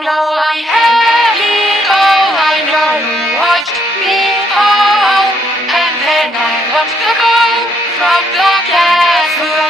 know I am evil. Oh, I know you watched me fall, and then I watched the goal from the castle.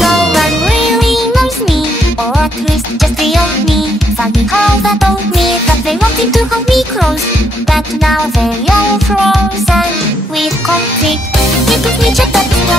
No one really knows me, or at least just the old. They wanted to hold me close But now they're all frozen With conflict It's me other.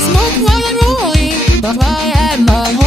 smoke while I'm rolling, but why am I?